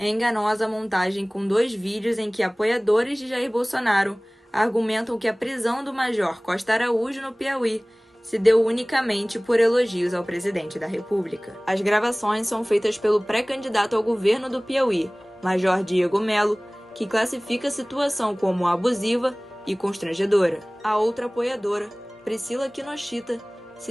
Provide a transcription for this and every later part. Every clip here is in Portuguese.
É enganosa a montagem com dois vídeos em que apoiadores de Jair Bolsonaro argumentam que a prisão do Major Costa Araújo no Piauí se deu unicamente por elogios ao presidente da República. As gravações são feitas pelo pré-candidato ao governo do Piauí, Major Diego Melo, que classifica a situação como abusiva e constrangedora. A outra apoiadora, Priscila Kinoshita, se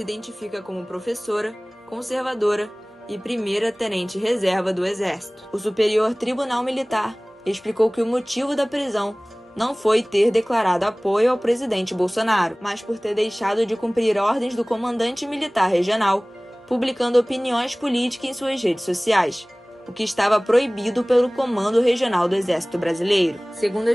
identifica como professora, conservadora e primeira tenente reserva do Exército. O Superior Tribunal Militar explicou que o motivo da prisão não foi ter declarado apoio ao presidente Bolsonaro, mas por ter deixado de cumprir ordens do comandante militar regional, publicando opiniões políticas em suas redes sociais, o que estava proibido pelo Comando Regional do Exército Brasileiro. Segundo a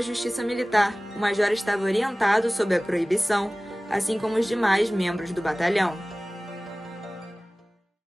Justiça Militar, o major estava orientado sobre a proibição, assim como os demais membros do batalhão.